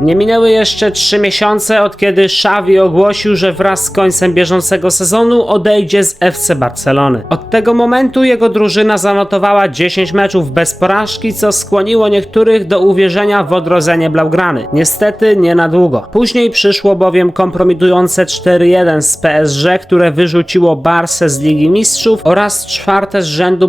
Nie minęły jeszcze trzy miesiące od kiedy Xavi ogłosił, że wraz z końcem bieżącego sezonu odejdzie z FC Barcelony. Od tego momentu jego drużyna zanotowała 10 meczów bez porażki, co skłoniło niektórych do uwierzenia w odrodzenie Blaugrany. Niestety nie na długo. Później przyszło bowiem kompromitujące 4-1 z PSG, które wyrzuciło Barsę z Ligi Mistrzów oraz czwarte z rzędu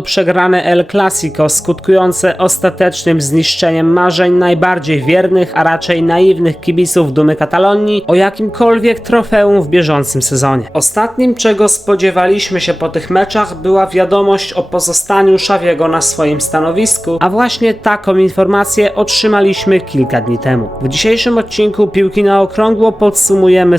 przegrane El Clasico, skutkujące ostatecznym zniszczeniem marzeń najbardziej wiernych, a raczej naiwnych kibiców Dumy Katalonii o jakimkolwiek trofeum w bieżącym sezonie. Ostatnim, czego spodziewaliśmy się po tych meczach, była wiadomość o pozostaniu Szawiego na swoim stanowisku, a właśnie taką informację otrzymaliśmy kilka dni temu. W dzisiejszym odcinku Piłki na Okrągło podsumujemy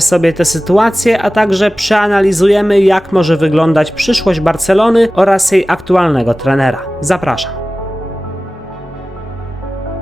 sobie tę sytuację, a także przeanalizujemy jak może wyglądać przyszłość Barcelony oraz jej aktualnego trenera. Zapraszam.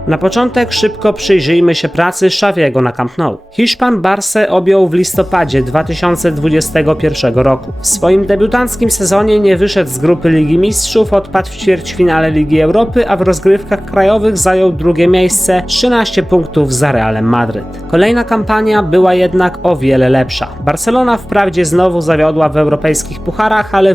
Na początek szybko przyjrzyjmy się pracy Xaviego na Camp Nou. Hiszpan Barce objął w listopadzie 2021 roku. W swoim debiutanckim sezonie nie wyszedł z grupy Ligi Mistrzów, odpadł w ćwierćfinale Ligi Europy, a w rozgrywkach krajowych zajął drugie miejsce 13 punktów za Realem Madryt. Kolejna kampania była jednak o wiele lepsza. Barcelona wprawdzie znowu zawiodła w europejskich pucharach, ale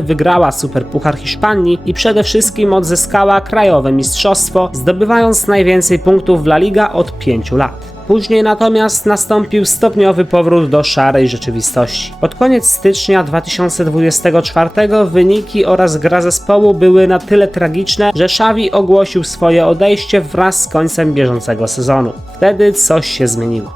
wygrała Superpuchar Hiszpanii i przede wszystkim odzyskała krajowe mistrzostwo, zdobywając najwięcej punktów w La Liga od 5 lat. Później natomiast nastąpił stopniowy powrót do szarej rzeczywistości. Pod koniec stycznia 2024 wyniki oraz gra zespołu były na tyle tragiczne, że Xavi ogłosił swoje odejście wraz z końcem bieżącego sezonu. Wtedy coś się zmieniło.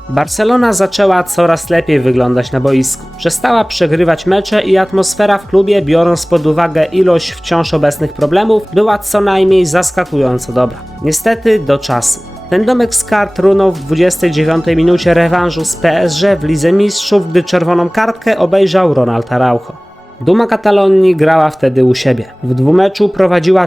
Barcelona zaczęła coraz lepiej wyglądać na boisku. Przestała przegrywać mecze i atmosfera w klubie, biorąc pod uwagę ilość wciąż obecnych problemów, była co najmniej zaskakująco dobra. Niestety do czasu. Ten domek z kart runął w 29 minucie rewanżu z PSG w Lidze Mistrzów, gdy czerwoną kartkę obejrzał Ronald Araujo. Duma Katalonii grała wtedy u siebie. W dwumeczu prowadziła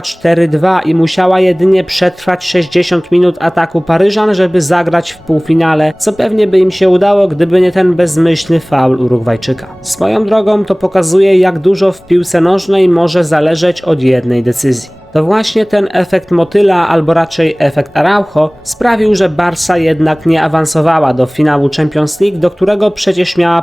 4-2 i musiała jedynie przetrwać 60 minut ataku Paryżan, żeby zagrać w półfinale, co pewnie by im się udało, gdyby nie ten bezmyślny faul Urugwajczyka. Swoją drogą to pokazuje, jak dużo w piłce nożnej może zależeć od jednej decyzji. To właśnie ten efekt motyla, albo raczej efekt Araujo, sprawił, że Barca jednak nie awansowała do finału Champions League, do którego przecież miała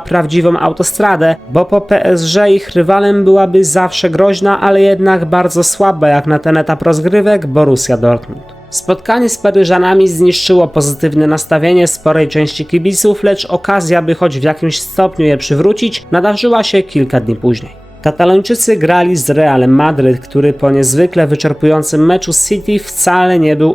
prawdziwą autostradę, bo po PSG ich rywalem byłaby zawsze groźna, ale jednak bardzo słaba jak na ten etap rozgrywek Borussia Dortmund. Spotkanie z Paryżanami zniszczyło pozytywne nastawienie sporej części kibiców, lecz okazja, by choć w jakimś stopniu je przywrócić, nadarzyła się kilka dni później. Katalończycy grali z Realem Madryt, który po niezwykle wyczerpującym meczu City wcale nie był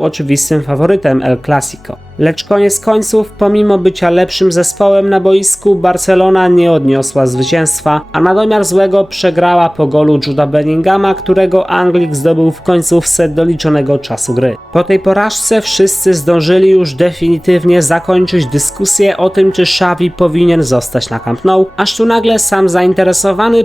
oczywistym faworytem El Clasico. Lecz koniec końców, pomimo bycia lepszym zespołem na boisku, Barcelona nie odniosła zwycięstwa, a na domiar złego przegrała po golu Juda Bellingama, którego Anglik zdobył w końcówce doliczonego czasu gry. Po tej porażce wszyscy zdążyli już definitywnie zakończyć dyskusję o tym, czy Xavi powinien zostać na Camp Nou, aż tu nagle sam zainteresowany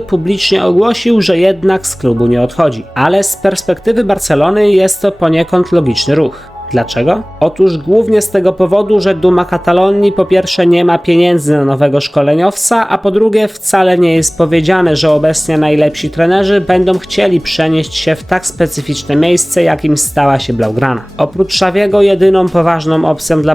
publicznie ogłosił, że jednak z klubu nie odchodzi. Ale z perspektywy Barcelony jest to poniekąd logiczny ruch. Dlaczego? Otóż głównie z tego powodu, że Duma Katalonii po pierwsze nie ma pieniędzy na nowego szkoleniowca, a po drugie wcale nie jest powiedziane, że obecnie najlepsi trenerzy będą chcieli przenieść się w tak specyficzne miejsce, jakim stała się Blaugrana. Oprócz Xaviego jedyną poważną opcją dla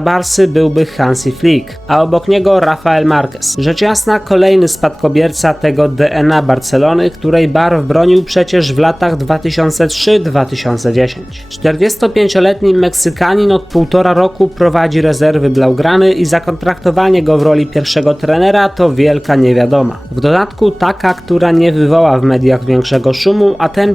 Barsy byłby Hansi Flick, a obok niego Rafael Marquez. Rzecz jasna kolejny spadkobierca tego DNA Barcelony, której barw bronił przecież w latach 2003-2010. 45-letni Meksykanin od półtora roku prowadzi rezerwy Blaugrany i zakontraktowanie go w roli pierwszego trenera to wielka niewiadoma. W dodatku taka, która nie wywoła w mediach większego szumu, a ten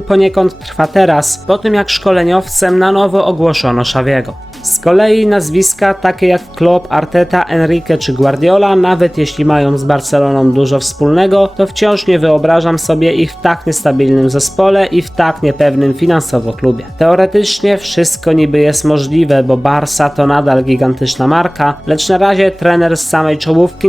poniekąd trwa teraz, po tym jak szkoleniowcem na nowo ogłoszono Xaviego. Z kolei nazwiska takie jak Klopp, Arteta, Enrique czy Guardiola, nawet jeśli mają z Barceloną dużo wspólnego, to wciąż nie wyobrażam sobie ich w tak niestabilnym zespole i w tak niepewnym finansowo klubie. Teoretycznie wszystko niby jest możliwe, bo Barca to nadal gigantyczna marka, lecz na razie trener z samej czołówki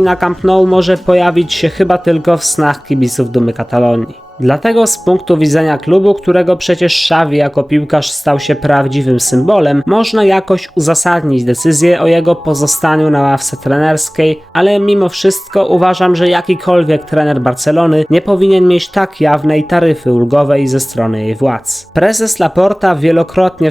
na Camp Nou może pojawić się chyba tylko w snach kibiców Dumy Katalonii. Dlatego z punktu widzenia klubu, którego przecież Xavi jako piłkarz stał się prawdziwym symbolem, można jakoś uzasadnić decyzję o jego pozostaniu na ławce trenerskiej, ale mimo wszystko uważam, że jakikolwiek trener Barcelony nie powinien mieć tak jawnej taryfy ulgowej ze strony jej władz. Prezes Laporta wielokrotnie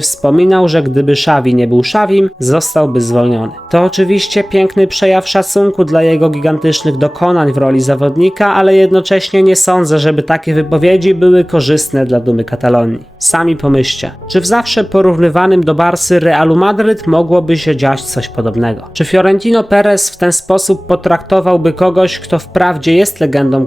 wspominał, że gdyby Xavi nie był Xavim, zostałby zwolniony. To oczywiście piękny przejaw szacunku dla jego gigantycznych dokonań w roli zawodnika, ale jednocześnie nie sądzę, żeby takie wypowiedzi były korzystne dla dumy Katalonii. Sami pomyślcie, czy w zawsze porównywanym do Barsy Realu Madryt mogłoby się dziać coś podobnego? Czy Fiorentino Perez w ten sposób potraktowałby kogoś, kto wprawdzie jest legendą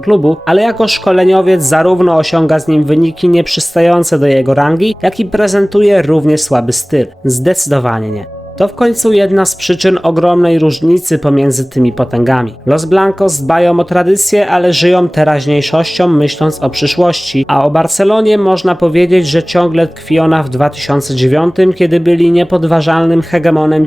klubu, ale jako szkoleniowiec zarówno osiąga z nim wyniki nieprzystające do jego rangi, jak i prezentuje równie słaby styl? Zdecydowanie nie. To w końcu jedna z przyczyn ogromnej różnicy pomiędzy tymi potęgami. Los Blancos dbają o tradycję, ale żyją teraźniejszością, myśląc o przyszłości, a o Barcelonie można powiedzieć, że ciągle tkwi ona w 2009, kiedy byli niepodważalnym hegemonem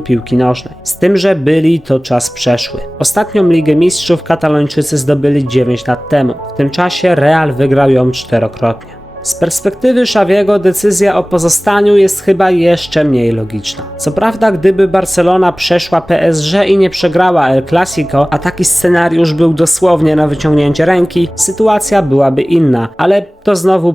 piłki nożnej. Z tym, że byli to czas przeszły. Ostatnią Ligę Mistrzów katalończycy zdobyli 9 lat temu. W tym czasie Real wygrał ją czterokrotnie. Z perspektywy Xaviego decyzja o pozostaniu jest chyba jeszcze mniej logiczna. Co prawda, gdyby Barcelona przeszła PSG i nie przegrała El Clasico, a taki scenariusz był dosłownie na wyciągnięcie ręki, sytuacja byłaby inna, ale to znowu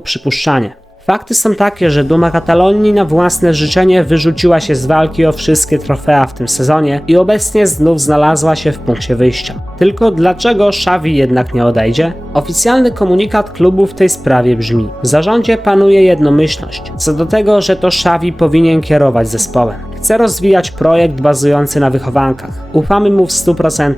przypuszczanie. Fakty są takie, że Duma Katalonii na własne życzenie wyrzuciła się z walki o wszystkie trofea w tym sezonie i obecnie znów znalazła się w punkcie wyjścia. Tylko dlaczego Xavi jednak nie odejdzie? Oficjalny komunikat klubu w tej sprawie brzmi: W zarządzie panuje jednomyślność co do tego, że to Xavi powinien kierować zespołem. Chce rozwijać projekt bazujący na wychowankach. Ufamy mu w 100%.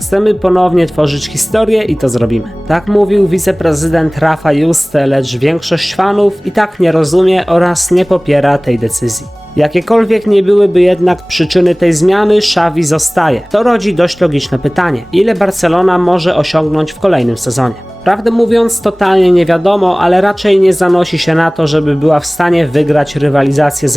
Chcemy ponownie tworzyć historię i to zrobimy. Tak mówił wiceprezydent Rafa Juste, lecz większość fanów i tak nie rozumie oraz nie popiera tej decyzji. Jakiekolwiek nie byłyby jednak przyczyny tej zmiany, Xavi zostaje. To rodzi dość logiczne pytanie: ile Barcelona może osiągnąć w kolejnym sezonie? Prawdę mówiąc, totalnie nie wiadomo, ale raczej nie zanosi się na to, żeby była w stanie wygrać rywalizację z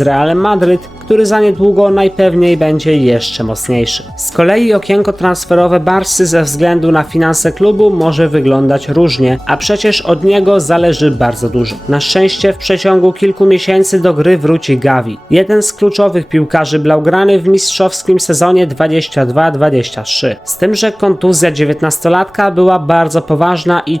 Realem Madryt, który za niedługo najpewniej będzie jeszcze mocniejszy. Z kolei okienko transferowe Barsy ze względu na finanse klubu może wyglądać różnie, a przecież od niego zależy bardzo dużo. Na szczęście w przeciągu kilku miesięcy do gry wróci Gavi, jeden z kluczowych piłkarzy Blaugrany w mistrzowskim sezonie 22-23. Z tym, że kontuzja 19-latka była bardzo poważna i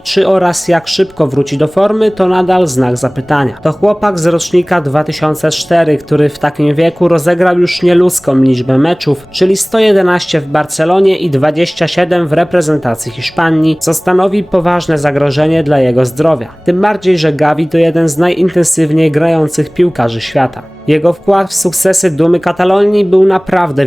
czy oraz jak szybko wróci do formy, to nadal znak zapytania. To chłopak z rocznika 2004, który w takim wieku rozegrał już nieludzką liczbę meczów, czyli 111 w Barcelonie i 27 w reprezentacji Hiszpanii, co stanowi poważne zagrożenie dla jego zdrowia. Tym bardziej, że Gavi to jeden z najintensywniej grających piłkarzy świata. Jego wkład w sukcesy Dumy Katalonii był naprawdę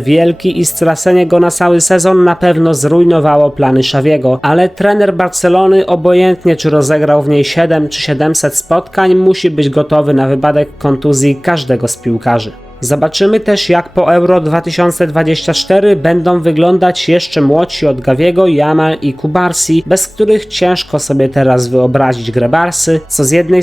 wielki i stracenie go na cały sezon na pewno zrujnowało plany Xaviego, ale trener Barcelony obojętnie czy rozegrał w niej 7 czy 700 spotkań musi być gotowy na wypadek kontuzji każdego z piłkarzy. Zobaczymy też jak po Euro 2024 będą wyglądać jeszcze młodsi od Gaviego, Jamal i Kubarsi, bez których ciężko sobie teraz wyobrazić grę Barsy, co z jednej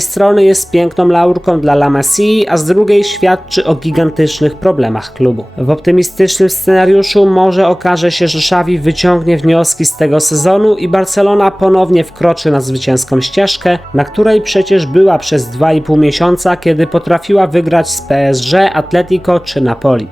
strony jest piękną laurką dla La Masii, a z drugiej świadczy o gigantycznych problemach klubu. W optymistycznym scenariuszu może okaże się, że Xavi wyciągnie wnioski z tego sezonu i Barcelona ponownie wkroczy na zwycięską ścieżkę, na której przecież była przez 2,5 miesiąca, kiedy potrafiła wygrać z PSG, Atletico czy Napoli.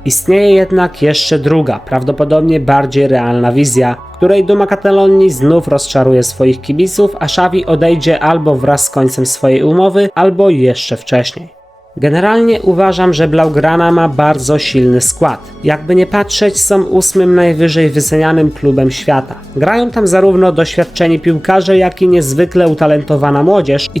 Istnieje jednak jeszcze druga, prawdopodobnie bardziej realna wizja, której Duma Katalonii znów rozczaruje swoich kibiców, a Xavi odejdzie albo wraz z końcem swojej umowy, albo jeszcze wcześniej. Generalnie uważam, że Blaugrana ma bardzo silny skład. Jakby nie patrzeć, są ósmym najwyżej wycenianym klubem świata. Grają tam zarówno doświadczeni piłkarze, jak i niezwykle utalentowana młodzież i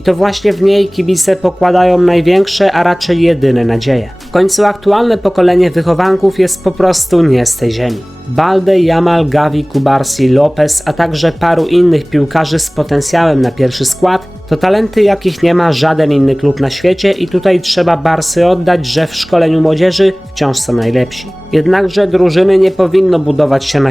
to właśnie w niej kibice pokładają największe, a raczej jedyne nadzieje. W końcu aktualne pokolenie wychowanków jest po prostu nie z tej ziemi. Balde, Jamal, Gavi, Kubarsi, Lopez, a także paru innych piłkarzy z potencjałem na pierwszy skład to talenty, jakich nie ma żaden inny klub na świecie i tutaj trzeba Barsy oddać, że w szkoleniu młodzieży wciąż są najlepsi. Jednakże drużyny nie powinno budować się na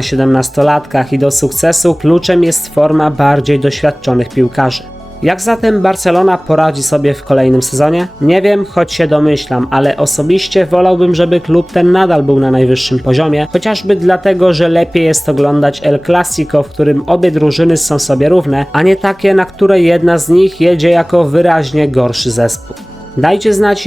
17-latkach i do sukcesu kluczem jest forma bardziej doświadczonych piłkarzy. Jak zatem Barcelona poradzi sobie w kolejnym sezonie? Nie wiem, choć się domyślam, ale osobiście wolałbym, żeby klub ten nadal był na najwyższym poziomie, chociażby dlatego, że lepiej jest oglądać El Clasico, w którym obie drużyny są sobie równe, a nie takie, na które jedna z nich jedzie jako wyraźnie gorszy zespół. Dajcie znać,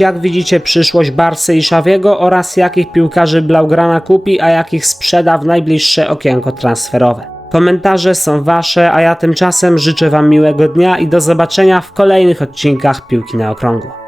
jak widzicie przyszłość Barsy i Xaviego oraz jakich piłkarzy Blaugrana kupi, a jakich sprzeda w najbliższe okienko transferowe. Komentarze są wasze, a ja tymczasem życzę wam miłego dnia i do zobaczenia w kolejnych odcinkach Piłki na Okrągło.